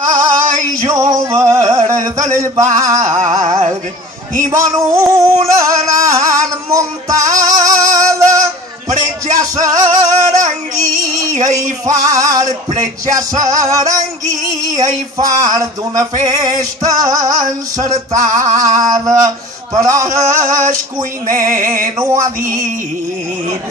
Ai, jove del bar, i bon una anant muntada, preja seranguia i far, preja seranguia i far d'una festa encertada, però el cuiner no ha dit,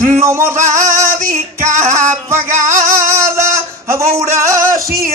no mos ha dit cap vegada a veure si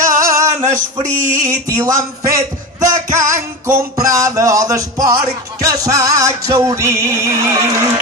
han esfrit i l'han fet de can comprada o d'esport que s'ha exaurit.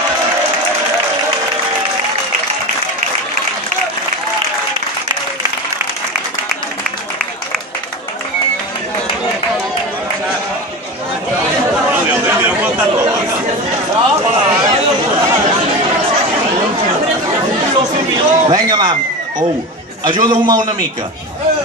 Vinga, mam. Oh, ajuda-me una mica.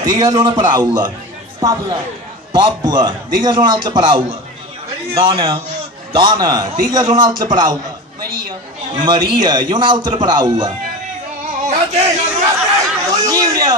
Digues una paraula. Poble. Poble. Digues una altra paraula. Dona. Dona. Digues una altra paraula. Maria. Maria. I una altra paraula. Lliure.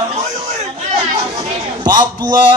Poble,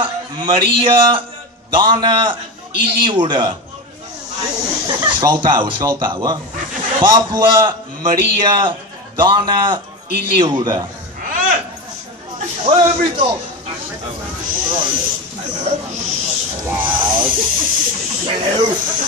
Maria, dona i lliure. Escoltau, escoltau, eh? Poble, Maria, dona i lliure. Olha, Vitor!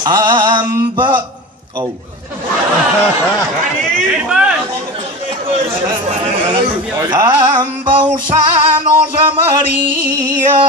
Amb... Oh. Amb Balsanos a Maria.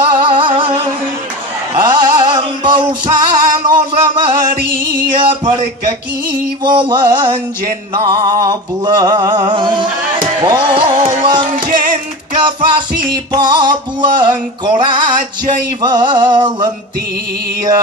Amb Balsanos a Maria perquè aquí volen gent noble. Volen faci poble amb coratge i valentia.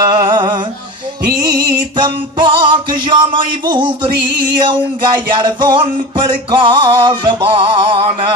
I tampoc jo no hi voldria un gallardón per cosa bona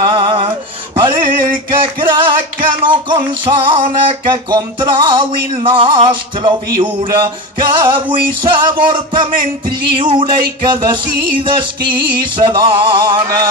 perquè crec que no consona que controli el nostre viure que avui s'avortament lliure i que decides qui s'adona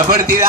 a partir de